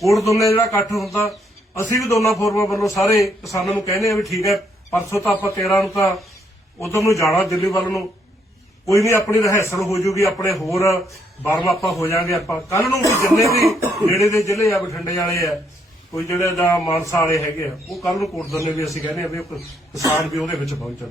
ਕੋੜ ਦੋਨੇ ਜਿਹੜਾ ਇਕੱਠ ਹੁੰਦਾ ਅਸੀਂ ਵੀ ਦੋਨਾਂ ਫੋਰਮਾਂ ਵੱਲੋਂ ਸਾਰੇ ਕਿਸਾਨਾਂ ਨੂੰ ਕਹਿੰਦੇ ਆ ਵੀ ਠੀਕ ਹੈ, ਪਰਸੋਂ ਤਾਂ ਆਪਾਂ 13 ਨੂੰ ਤਾਂ ਉਧਰ ਨੂੰ ਜਾਣਾ, ਦਿੱਲੀ ਵੱਲ ਨੂੰ। ਕੋਈ ਵੀ ਆਪਣੀ ਰਹਿਸਲ ਹੋ ਜੂਗੀ, ਆਪਣੇ ਹੋਰ ਬਰਮ ਆਪਾਂ ਹੋ ਜਾਾਂਗੇ ਆਪਾਂ। ਕੱਲ ਨੂੰ ਵੀ ਜਿੰਨੇ ਵੀ ਨੇੜੇ ਦੇ ਜ਼ਿਲ੍ਹੇ ਆ, ਬਠਿੰਡੇ ਵਾਲੇ ਆ, ਕੋਈ ਜਿਹੜੇ ਦਾ ਮਾਨਸਾ ਵਾਲੇ ਹੈਗੇ ਆ, ਉਹ ਕੱਲ ਨੂੰ ਕੋਟ ਦੋਨੇ ਵੀ ਅਸੀਂ ਕਹਿੰਦੇ ਆ ਵੀ ਕਿਸਾਨ ਵੀ ਉਹਦੇ ਵਿੱਚ ਪਹੁੰਚਣ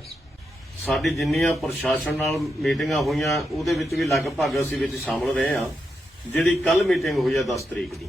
ਸਾਡੀ ਜਿੰਨੀਆਂ ਪ੍ਰਸ਼ਾਸਨ ਨਾਲ ਮੀਟਿੰਗਾਂ ਹੋਈਆਂ, ਉਹਦੇ ਵਿੱਚ ਵੀ ਲਗਭਗ ਅਸੀਂ ਵਿੱਚ ਸ਼ਾਮਲ ਰਹੇ ਆ ਜਿਹੜੀ ਕੱਲ ਮੀਟਿੰਗ ਹੋਈ ਆ 10 ਤਰੀਕ ਦੀ।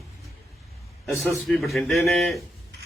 ਐਸਐਸਪੀ ਬਠਿੰਡੇ ਨੇ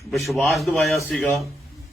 ਵਿਸ਼ਵਾਸ ਦਿਵਾਇਆ ਸੀਗਾ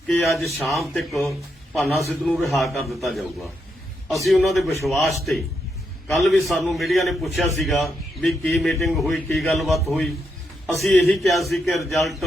ਕਿ ਅੱਜ ਸ਼ਾਮ ਤੱਕ ਭਾਨਾ ਸਿੱਧੂ ਨੂੰ ਰਿਹਾ ਕਰ ਦਿੱਤਾ ਜਾਊਗਾ। ਅਸੀਂ ਉਹਨਾਂ ਦੇ ਵਿਸ਼ਵਾਸ ਤੇ ਕੱਲ ਵੀ ਸਾਨੂੰ ਮੀਡੀਆ ਨੇ ਪੁੱਛਿਆ ਸੀਗਾ ਵੀ ਕੀ ਮੀਟਿੰਗ ਹੋਈ, ਕੀ ਗੱਲਬਾਤ ਹੋਈ। ਅਸੀਂ ਇਹੀ ਕਿਹਾ ਸੀ ਕਿ ਰਿਜ਼ਲਟ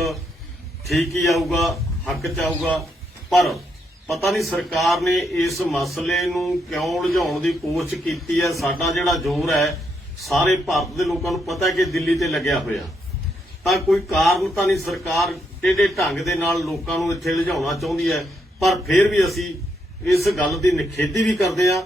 ਠੀਕ ਹੀ ਆਊਗਾ, ਹੱਕ ਚ ਆਊਗਾ, ਪਰ ਪਤਾ ਨਹੀਂ ਸਰਕਾਰ ਨੇ ਇਸ ਮਸਲੇ ਨੂੰ ਕਿਉਂ ਉਲਝਾਉਣ ਦੀ ਕੋਸ਼ਿਸ਼ ਕੀਤੀ ਹੈ। ਸਾਡਾ ਜਿਹੜਾ ਜ਼ੋਰ ਹੈ, ਸਾਰੇ ਭਾਰਤ ਦੇ ਲੋਕਾਂ ਨੂੰ ਪਤਾ ਹੈ ਕਿ ਦਿੱਲੀ ਤੇ ਲੱਗਿਆ ਹੋਇਆ। ਤਾਂ ਕੋਈ ਕਾਰਨ ਤਾਂ ਨਹੀਂ ਸਰਕਾਰ ਕਿਹੜੇ ਢੰਗ ਦੇ ਨਾਲ ਲੋਕਾਂ ਨੂੰ ਇੱਥੇ ਲਿਜਾਉਣਾ ਚਾਹੁੰਦੀ ਹੈ? ਪਰ ਫਿਰ ਵੀ ਅਸੀਂ ਇਸ ਗੱਲ ਦੀ ਨਿਖੇਧੀ ਵੀ ਕਰਦੇ ਆ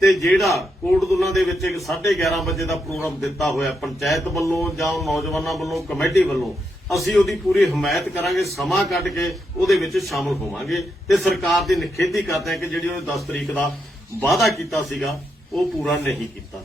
ਤੇ ਜਿਹੜਾ ਕੋਟਦੁਨਾ ਦੇ ਵਿੱਚ ਇੱਕ 11:30 ਵਜੇ ਦਾ ਪ੍ਰੋਗਰਾਮ ਦਿੱਤਾ ਹੋਇਆ ਪੰਚਾਇਤ ਵੱਲੋਂ ਜਾਂ ਨੌਜਵਾਨਾਂ ਵੱਲੋਂ, ਕਮੇਟੀ ਵੱਲੋਂ, ਅਸੀਂ ਉਹਦੀ ਪੂਰੀ ਹਮਾਇਤ ਕਰਾਂਗੇ, ਸਮਾਂ ਕੱਢ ਕੇ ਉਹਦੇ ਵਿੱਚ ਸ਼ਾਮਲ ਹੋਵਾਂਗੇ ਤੇ ਸਰਕਾਰ ਦੀ ਨਿਖੇਧੀ ਕਰਦੇ ਹਾਂ ਕਿ ਜਿਹੜੀ ਉਹ 10 ਤਰੀਕ ਦਾ ਵਾਅਦਾ ਕੀਤਾ ਸੀਗਾ, ਉਹ ਪੂਰਾ ਨਹੀਂ ਕੀਤਾ।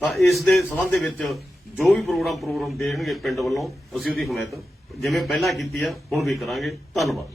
ਤਾਂ ਇਸ ਦੇ ਸੰਬੰਧ ਦੇ ਵਿੱਚ ਜੋ ਵੀ ਪ੍ਰੋਗਰਾਮ ਪ੍ਰੋਗਰਾਮ ਦੇਣਗੇ ਪਿੰਡ ਵੱਲੋਂ, ਅਸੀਂ ਉਹਦੀ ਹਮਾਇਤ ਜਿਵੇਂ ਪਹਿਲਾਂ ਕੀਤੀ ਆ, ਹੁਣ ਵੀ ਕਰਾਂਗੇ। ਧੰਨਵਾਦ।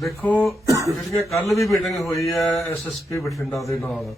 ਦੇਖੋ, ਜਿਹੜੀਆਂ ਕੱਲ ਵੀ ਮੀਟਿੰਗ ਹੋਈ ਹੈ ਐਸਐਸਪੀ ਬਠਿੰਡਾ ਦੇ ਨਾਲ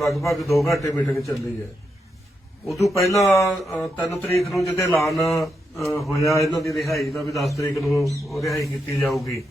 ਲਗਭਗ 2 ਘੰਟੇ ਮੀਟਿੰਗ ਚੱਲੀ ਹੈ। ਉਦੋਂ ਪਹਿਲਾਂ 3 ਤਰੀਕ ਨੂੰ ਜਦੋਂ ਐਲਾਨ ਹੋਇਆ, ਇਹਨਾਂ ਦੀ ਰਿਹਾਈ ਦਾ ਵੀ 10 ਤਰੀਕ ਨੂੰ ਰਿਹਾਈ ਕੀਤੀ ਜਾਊਗੀ,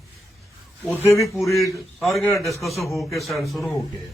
ਉਹਦੇ ਵੀ ਪੂਰੀ ਸਾਰੀਆਂ ਡਿਸਕਸ ਹੋ ਕੇ ਸੈਂਸਰ ਹੋ ਕੇ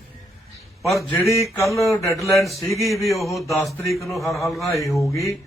ਪਰ ਜਿਹੜੀ ਕੱਲ ਡੈਡਲਾਈਨ ਸੀਗੀ ਵੀ ਉਹ 10 ਤਰੀਕ ਨੂੰ ਹਰ ਹਾਲ ਰਿਹਾਈ ਹੋਊਗੀ,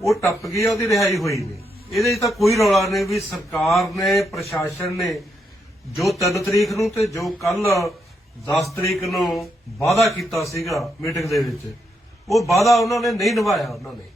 ਉਹ ਟੱਪ ਗਈ ਉਹਦੀ ਰਿਹਾਈ ਹੋਈ ਨਹੀਂ। ਇਹਦੇ 'ਚ ਤਾਂ ਕੋਈ ਰੌਲਾ ਨਹੀਂ ਵੀ ਸਰਕਾਰ ਨੇ, ਪ੍ਰਸ਼ਾਸਨ ਨੇ ਜੋ 3 ਤਰੀਕ ਨੂੰ ਤੇ ਜੋ ਕੱਲ 10 ਤਰੀਕ ਨੂੰ ਵਾਅਦਾ ਕੀਤਾ ਸੀਗਾ ਮੀਟਿੰਗ ਦੇ ਵਿੱਚ, ਉਹ ਵਾਅਦਾ ਉਹਨਾਂ ਨੇ ਨਹੀਂ ਨਿਭਾਇਆ ਉਹਨਾਂ ਨੇ।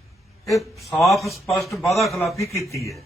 ਇਹ ਸਾਫ਼, ਸਪਸ਼ਟ ਵਾਅਦਾ ਖਿਲਾਫੀ ਕੀਤੀ ਹੈ।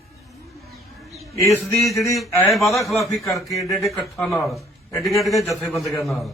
ਇਸ ਦੀ ਜਿਹੜੀ ਐ ਵਾਅਦਾ ਖਿਲਾਫੀ ਕਰਕੇ ਏਡੇ ਏਡੇ ਇਕੱਠਾਂ ਨਾਲ ਏਡੀਆਂ ਏਡੀਆਂ ਜਥੇਬੰਦੀਆਂ ਨਾਲ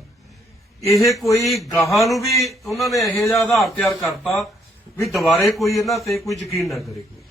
ਇਹ ਕੋਈ ਗਾਹਾਂ ਨੂੰ ਵੀ ਉਹਨਾਂ ਨੇ ਇਹੋ ਜਿਹਾ ਆਧਾਰ ਤਿਆਰ ਕਰਤਾ ਵੀ ਦੁਬਾਰੇ ਕੋਈ ਇਹਨਾਂ ਤੇ ਕੋਈ ਯਕੀਨ ਨਾ ਕਰੇ ਕੋਈ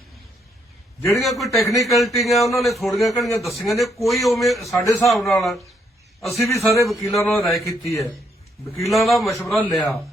ਜਿਹੜੀਆਂ ਕੋਈ ਟੈਕਨੀਕਲਟੀਆਂ ਉਹਨਾਂ ਨੇ ਥੋੜੀਆਂ ਘਣੀਆਂ ਦੱਸੀਆਂ ਨੇ ਕੋਈ ਉਵੇਂ ਸਾਡੇ ਹਿਸਾਬ ਨਾਲ ਅਸੀਂ ਵੀ ਸਾਰੇ ਵਕੀਲਾਂ ਨਾਲ ਰਾਏ ਕੀਤੀ ਹੈ ਵਕੀਲਾਂ ਦਾ مشورہ ਲਿਆ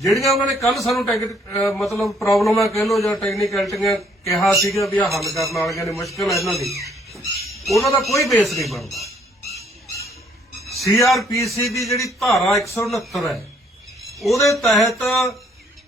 ਜਿਹੜੀਆਂ ਉਹਨਾਂ ਨੇ ਕੱਲ ਸਾਨੂੰ ਟੈਕ- ਅਹ ਮਤਲਬ ਪ੍ਰੋਬਲਮਾਂ ਕਹਿ ਲੋ ਜਾਂ ਟੈਕਨੀਕਲਟੀਆਂ ਕਿਹਾ ਸੀਗਾ ਵੀ ਆ ਹੱਲ ਕਰਨ ਵਾਲੀਆਂ ਨੇ ਮੁਸ਼ਕਲ ਹੈ ਇਹਨਾਂ ਦੀ ਉਹਨਾਂ ਦਾ ਕੋਈ ਬੇਸ ਨਹੀਂ ਬਣਦਾ ਸੀਆਰਪੀਸੀ ਦੀ ਜਿਹੜੀ ਧਾਰਾ 169 ਹੈ, ਉਹਦੇ ਤਹਿਤ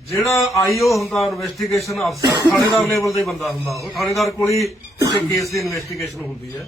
ਜਿਹੜਾ ਆਈਓ ਹੁੰਦਾ ਇਨਵੈਸਟੀਗੇਸ਼ਨ ਅਫਸਰ ਥਾਣੇਦਾਰ ਲੈਵਲ ਦੇ ਬੰਦਾ ਹੁੰਦਾ ਉਹ। ਥਾਣੇਦਾਰ ਕੋਲ ਹੀ ਕੇਸ ਦੀ ਇਨਵੈਸਟੀਗੇਸ਼ਨ ਹੁੰਦੀ ਹੈ,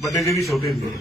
ਵੱਡੇ ਦੀ ਵੀ, ਛੋਟੇ ਦੀ ਵੀ।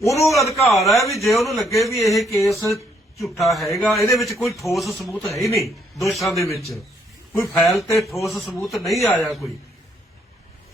ਉਹਨੂੰ ਅਧਿਕਾਰ ਹੈ ਵੀ ਜੇ ਉਹਨੂੰ ਲੱਗੇ ਵੀ ਇਹ ਕੇਸ ਝੂਠਾ ਹੈਗਾ, ਇਹਦੇ ਵਿੱਚ ਕੋਈ ਠੋਸ ਸਬੂਤ ਹੈ ਹੀ ਨਹੀਂ, ਦੋਸ਼ਾਂ ਦੇ ਵਿੱਚ। ਕੋਈ ਫਾਈਲ ਤੇ ਠੋਸ ਸਬੂਤ ਨਹੀਂ ਆਇਆ ਕੋਈ।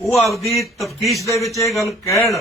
ਉਹ ਆਪਦੀ ਤਫਤੀਸ਼ ਦੇ ਵਿੱਚ ਇਹ ਗੱਲ ਕਹਿਣ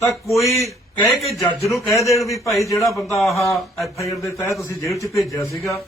ਤਾਂ ਕੋਈ ਕਹਿ ਕੇ ਜੱਜ ਨੂੰ ਕਹਿ ਦੇਣ ਵੀ ਭਾਈ ਜਿਹੜਾ ਬੰਦਾ ਆਹ ਐਫ ਆਈ ਆਰ ਦੇ ਤਹਿਤ ਅਸੀਂ ਜੇਲ੍ਹ 'ਚ ਭੇਜਿਆ ਸੀਗਾ,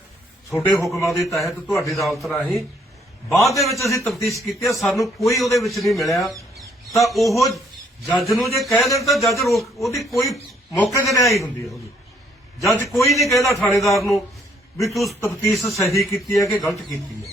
ਤੁਹਾਡੇ ਹੁਕਮਾਂ ਦੇ ਤਹਿਤ ਤੁਹਾਡੀ ਅਦਾਲਤ ਰਾਹੀਂ, ਬਾਅਦ ਦੇ ਵਿੱਚ ਅਸੀਂ ਤਫਤੀਸ਼ ਕੀਤੀ ਸਾਨੂੰ ਕੋਈ ਉਹਦੇ ਵਿੱਚ ਨਹੀਂ ਮਿਲਿਆ। ਤਾਂ ਉਹ ਜੱਜ ਨੂੰ ਜੇ ਕਹਿ ਦੇਣ ਤਾਂ ਜੱਜ ਰੋਕ, ਉਹਦੀ ਕੋਈ ਮੌਕੇ ਤੇ ਰਿਹਾਈ ਹੁੰਦੀ ਹੈ ਉਹਦੀ। ਜੱਜ ਕੋਈ ਨਹੀਂ ਕਹਿੰਦਾ ਥਾਣੇਦਾਰ ਨੂੰ ਵੀ ਤੂੰ ਤਫਤੀਸ਼ ਸਹੀ ਕੀਤੀ ਹੈ ਕਿ ਗਲਤ ਕੀਤੀ ਹੈ।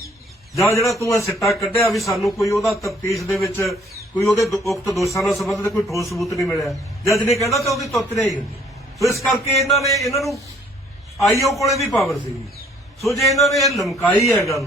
ਜਾਂ ਜਿਹੜਾ ਤੂੰ ਇਹ ਸਿੱਟਾ ਕੱਢਿਆ ਵੀ ਸਾਨੂੰ ਕੋਈ ਉਹਦਾ ਤਫਤੀਸ਼ ਦੇ ਵਿੱਚ ਕੋਈ ਉਹਦੇ ਉਕਤ ਦੋਸ਼ਾਂ ਨਾਲ ਸੰਬੰਧਿਤ ਕੋਈ ਠੋਸ ਸਬੂਤ ਨਹੀਂ ਮਿਲਿਆ। ਜੱਜ ਨੇ ਕਹਿੰਦਾ ਤਾਂ ਉਹਦੀ ਤੁਰਤ ਨਹੀਂ ਹੁੰਦੀ ਸੋ ਇਸ ਕਰਕੇ ਇਹਨਾਂ ਨੇ ਇਹਨਾਂ ਨੂੰ ਆਈਓ ਕੋਲੇ ਵੀ ਪਾਵਰ ਸੀਗੀ ਸੋ ਜੇ ਇਹਨਾਂ ਨੇ ਲਮਕਾਈ ਹੈ ਗੱਲ,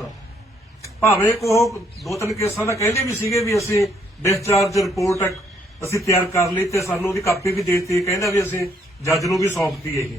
ਭਾਵੇਂ ਕੋ ਦੋ ਤਿੰਨ ਕੇਸਾਂ ਦਾ ਕਹਿੰਦੇ ਵੀ ਸੀਗੇ ਵੀ ਅਸੀਂ ਡਿਸਚਾਰਜ ਰਿਪੋਰਟ ਅਸੀਂ ਤਿਆਰ ਕਰ ਲਈ ਤੇ ਸਾਨੂੰ ਉਹਦੀ ਕਾਪੀ ਵੀ ਦੇ ਦਿੱਤੀ ਕਹਿੰਦਾ ਵੀ ਅਸੀਂ ਜੱਜ ਨੂੰ ਵੀ ਸੌਂਪਤੀ ਇਹ।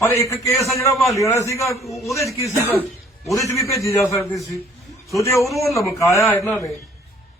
ਪਰ ਇੱਕ ਕੇਸ ਆ ਜਿਹੜਾ ਬਹਾਲੀ ਵਾਲਾ ਸੀਗਾ, ਉਹਦੇ 'ਚ ਕੀ ਸੀਗਾ? ਉਹਦੇ 'ਚ ਵੀ ਭੇਜੀ ਜਾ ਸਕਦੀ ਸੀ। ਸੋ ਜੇ ਉਹਨੂੰ ਲਮਕਾਇਆ ਇਹਨਾਂ ਨੇ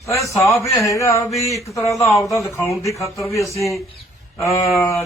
ਤਾਂ ਇਹ ਸਾਫ਼ ਇਹ ਹੈਗਾ ਵੀ ਇੱਕ ਤਰ੍ਹਾਂ ਦਾ ਆਪਦਾ ਦਿਖਾਉਣ ਦੀ ਖਾਤਰ ਵੀ ਅਸੀਂ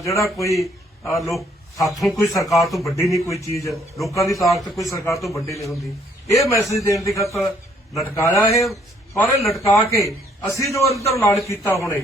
ਜਿਹੜਾ ਕੋਈ ਅਹ, ਲੋਕ ਸਾਥੋਂ ਕੋਈ ਸਰਕਾਰ ਤੋਂ ਵੱਡੀ ਨਹੀਂ ਕੋਈ ਚੀਜ਼ ਲੋਕਾਂ ਦੀ ਤਾਕਤ ਕੋਈ ਸਰਕਾਰ ਤੋਂ ਵੱਡੀ ਨਹੀਂ ਹੁੰਦੀ। ਇਹ ਮੈਸੇਜ ਦੇਣ ਦੀ ਖਾਤਰ ਲਟਕਾਇਆ ਇਹ ਪਰ ਇਹ ਲਟਕਾ ਕੇ ਅਸੀਂ ਜੋ ਅੰਦਰ ਲਾਲ ਕੀਤਾ ਹੁਣੇ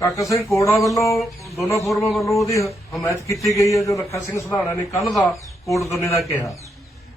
ਕਾਕਾ ਸਿੰਘ ਕੋੜਾ ਵੱਲੋਂ ਦੋਨਾਂ ਫੋਰਮਾਂ ਵੱਲੋਂ ਉਹਦੀ ਹਮਾਇਤ ਕੀਤੀ ਗਈ ਹੈ ਜੋ ਲੱਖਾ ਸਿੰਘ ਸਧਾਣਾ ਨੇ ਕੱਲ ਦਾ ਕੋਟ ਦੋਨੇ ਦਾ ਕਿਹਾ।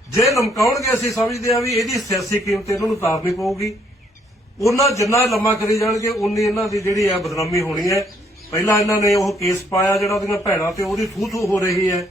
ਜੇ ਲਮਕਾਉਣਗੇ ਅਸੀਂ ਸਮਝਦੇ ਆ ਵੀ ਇਹਦੀ ਸਿਆਸੀ ਕੀਮਤ ਇਹਨਾਂ ਨੂੰ ਤਾਰਨੀ ਪਊਗੀ। ਉਹਨਾਂ ਜਿੰਨਾ ਲੰਮਾ ਕਰੀ ਜਾਣਗੇ ਉਨੀ ਇਹਨਾਂ ਦੀ ਜਿਹੜੀ ਹੈ ਬਦਨਾਮੀ ਹੋਣੀ ਹੈ। ਪਹਿਲਾਂ ਇਹਨਾਂ ਨੇ ਉਹ ਕੇਸ ਪਾਇਆ ਜਿਹੜਾ ਉਹਦੀਆਂ ਭੈਣਾਂ ਤੇ ਉਹਦੀ ਥੂ ਥੂ ਹੋ ਰਹੀ ਹੈ।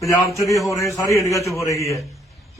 ਪੰਜਾਬ 'ਚ ਵੀ ਹੋ ਰਹੀ, ਸਾਰੀ ਇੰਡੀਆ 'ਚ ਹੋ ਰਹੀ ਹੈ।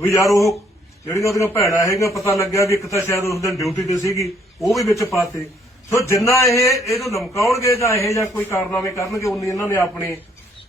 ਵੀ ਯਾਰ ਉਹ ਜਿਹੜੀਆਂ ਉਹਦੀਆਂ ਭੈਣਾਂ ਹੈਗੀਆਂ, ਪਤਾ ਲੱਗਿਆ ਵੀ ਇੱਕ ਤਾਂ ਸ਼ਾਇਦ ਉਸ ਦਿਨ ਡਿਊਟੀ ਤੇ ਸੀਗੀ, ਉਹ ਵੀ ਵਿੱਚ ਪਾਤੇ ਸੋ ਜਿੰਨਾ ਇਹ, ਇਹਨੂੰ ਲਮਕਾਉਣਗੇ ਜਾਂ ਇਹ ਜਾਂ ਕੋਈ ਕਾਰਨਾਮੇ ਕਰਨਗੇ ਉਨੀ ਇਹਨਾਂ ਨੇ ਆਪਣੀ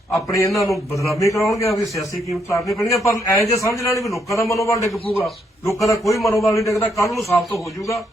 ਆਪਣੀ ਇਹਨਾਂ ਨੂੰ ਬਦਨਾਮੀ ਕਰਾਉਣਗੇ, ਵੀ ਸਿਆਸੀ ਕੀਮਤ ਤਾਰਨੀ ਪੈਣਗੇ ਪਰ ਐ ਜੇ ਸਮਝ ਲੈਣੀ ਵੀ ਲੋਕਾਂ ਦਾ ਮਨੋਬਲ ਡਿੱਗ ਪੂਗਾ ਲੋਕਾਂ ਦਾ ਕੋਈ ਮਨੋਬਲ ਨਹੀਂ ਡਿੱਗਦਾ ਕੱਲ ਨੂੰ ਸਾਬਤ ਹੋ ਜਾਊਗਾ।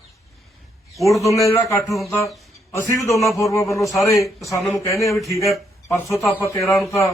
ਕੋਟ ਦੋਨੇ ਜਿਹੜਾ ਇਕੱਠ ਹੁੰਦਾ, ਅਸੀਂ ਵੀ ਦੋਨਾਂ ਫੋਰਮਾਂ ਵੱਲੋਂ ਸਾਰੇ ਕਿਸਾਨਾਂ ਨੂੰ ਕਹਿੰਦੇ ਆ ਵੀ ਠੀਕ ਹੈ, ਪਰਸੋਂ ਤਾਂ ਆਪਾਂ 13 ਨੂੰ ਤਾਂ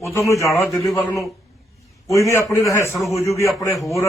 ਉਧਰ ਨੂੰ ਜਾਣਾ, ਦਿੱਲੀ ਵੱਲ ਨੂੰ। ਕੋਈ ਨਹੀਂ, ਆਪਣੀ ਰਹਿਸਲ ਹੋ ਜੂਗੀ, ਆਪਣੇ ਹੋਰ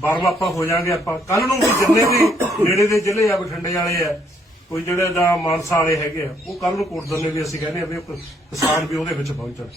ਬਰਮ ਆਪਾਂ ਹੋ ਜਾਾਂਗੇ ਆਪਾਂ। ਕੱਲ ਨੂੰ ਵੀ ਜਿੰਨੇ ਵੀ ਨੇੜੇ ਦੇ ਜ਼ਿਲ੍ਹੇ ਆ, ਬਠਿੰਡੇ ਵਾਲੇ ਆ, ਕੋਈ ਜਿਹੜੇ ਦਾ ਮਾਨਸਾ ਵਾਲੇ ਹੈਗੇ ਆ, ਉਹ ਕੱਲ ਨੂੰ ਕੋਟ ਦੋਨੇ ਵੀ ਅਸੀਂ ਕਹਿੰਦੇ ਆ ਵੀ ਕਿਸਾਨ ਵੀ ਉਹਦੇ ਵਿੱਚ ਪਹੁੰਚਣ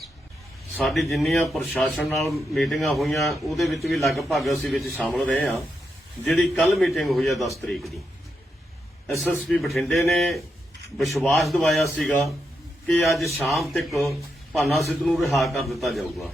ਸਾਡੀ ਜਿੰਨੀਆਂ ਪ੍ਰਸ਼ਾਸਨ ਨਾਲ ਮੀਟਿੰਗਾਂ ਹੋਈਆਂ, ਉਹਦੇ ਵਿੱਚ ਵੀ ਲਗਭਗ ਅਸੀਂ ਵਿੱਚ ਸ਼ਾਮਲ ਰਹੇ ਆ ਜਿਹੜੀ ਕੱਲ ਮੀਟਿੰਗ ਹੋਈ ਆ 10 ਤਰੀਕ ਦੀ। ਐਸਐਸਪੀ ਬਠਿੰਡੇ ਨੇ ਵਿਸ਼ਵਾਸ ਦਿਵਾਇਆ ਸੀਗਾ ਕਿ ਅੱਜ ਸ਼ਾਮ ਤੱਕ ਭਾਨਾ ਸਿੱਧੂ ਨੂੰ ਰਿਹਾ ਕਰ ਦਿੱਤਾ ਜਾਊਗਾ।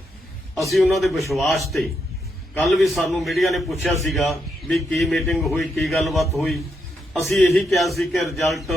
ਅਸੀਂ ਉਹਨਾਂ ਦੇ ਵਿਸ਼ਵਾਸ ਤੇ ਕੱਲ ਵੀ ਸਾਨੂੰ ਮੀਡੀਆ ਨੇ ਪੁੱਛਿਆ ਸੀਗਾ ਵੀ ਕੀ ਮੀਟਿੰਗ ਹੋਈ, ਕੀ ਗੱਲਬਾਤ ਹੋਈ। ਅਸੀਂ ਇਹੀ ਕਿਹਾ ਸੀ ਕਿ ਰਿਜ਼ਲਟ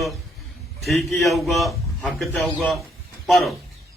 ਠੀਕ ਹੀ ਆਊਗਾ, ਹੱਕ ਚ ਆਊਗਾ। ਪਰ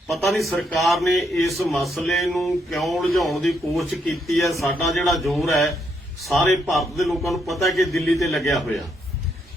ਪਤਾ ਨਹੀਂ ਸਰਕਾਰ ਨੇ ਇਸ ਮਸਲੇ ਨੂੰ ਕਿਉਂ ਉਲਝਾਉਣ ਦੀ ਕੋਸ਼ਿਸ਼ ਕੀਤੀ ਹੈ। ਸਾਡਾ ਜਿਹੜਾ ਜ਼ੋਰ ਹੈ, ਸਾਰੇ ਭਾਰਤ ਦੇ ਲੋਕਾਂ ਨੂੰ ਪਤਾ ਹੈ ਕਿ ਦਿੱਲੀ ਤੇ ਲੱਗਿਆ ਹੋਇਆ।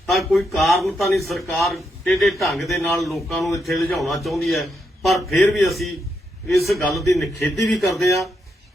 ਤਾਂ ਕੋਈ ਕਾਰਨ ਤਾਂ ਨਹੀਂ ਸਰਕਾਰ ਟੇਢੇ ਢੰਗ ਦੇ ਨਾਲ ਲੋਕਾਂ ਨੂੰ ਇੱਥੇ ਲਿਜਾਉਣਾ ਚਾਹੁੰਦੀ ਹੈ? ਪਰ ਫਿਰ ਵੀ ਅਸੀਂ ਇਸ ਗੱਲ ਦੀ ਨਿਖੇਧੀ ਵੀ ਕਰਦੇ ਆ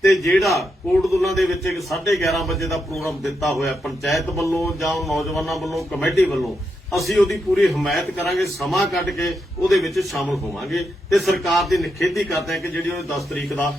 ਤੇ ਜਿਹੜਾ ਕੋਟਦੁਨਾ ਦੇ ਵਿੱਚ ਇੱਕ 11:30 ਵਜੇ ਦਾ ਪ੍ਰੋਗਰਾਮ ਦਿੱਤਾ ਹੋਇਆ ਪੰਚਾਇਤ ਵੱਲੋਂ ਜਾਂ ਨੌਜਵਾਨਾਂ ਵੱਲੋਂ, ਕਮੇਟੀ ਵੱਲੋਂ, ਅਸੀਂ ਉਹਦੀ ਪੂਰੀ ਹਮਾਇਤ ਕਰਾਂਗੇ, ਸਮਾਂ ਕੱਢ ਕੇ ਉਹਦੇ ਵਿੱਚ ਸ਼ਾਮਲ ਹੋਵਾਂਗੇ ਤੇ ਸਰਕਾਰ ਦੀ ਨਿਖੇਧੀ ਕਰਦੇ ਹਾਂ ਕਿ ਜਿਹੜੀ ਉਹ 10 ਤਰੀਕ ਦਾ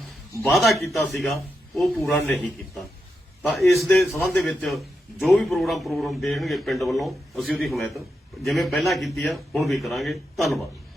ਵਾਅਦਾ ਕੀਤਾ ਸੀਗਾ, ਉਹ ਪੂਰਾ ਨਹੀਂ ਕੀਤਾ। ਤਾਂ ਇਸ ਦੇ ਸੰਬੰਧ ਦੇ ਵਿੱਚ ਜੋ ਵੀ ਪ੍ਰੋਗਰਾਮ ਪ੍ਰੋਗਰਾਮ ਦੇਣਗੇ ਪਿੰਡ ਵੱਲੋਂ, ਅਸੀਂ ਉਹਦੀ ਹਮਾਇਤ ਜਿਵੇਂ ਪਹਿਲਾਂ ਕੀਤੀ ਆ, ਹੁਣ ਵੀ ਕਰਾਂਗੇ। ਧੰਨਵਾਦ।